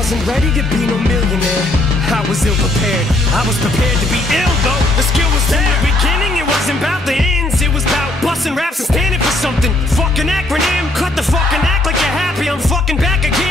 wasn't ready to be no millionaire. I was ill prepared. I was prepared to be ill though. The skill was there. The beginning, it wasn't about the ends. It was about busting raps and standing for something. Fucking acronym. Cut the fucking act like you're happy. I'm fucking back again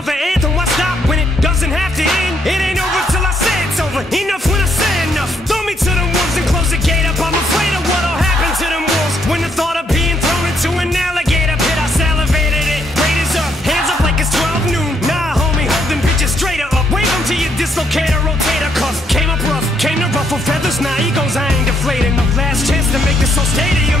dislocate a rotator cuff. Came up rough, came to ruffle feathers, now nah, egos I ain't deflating. The last chance to make this whole stadium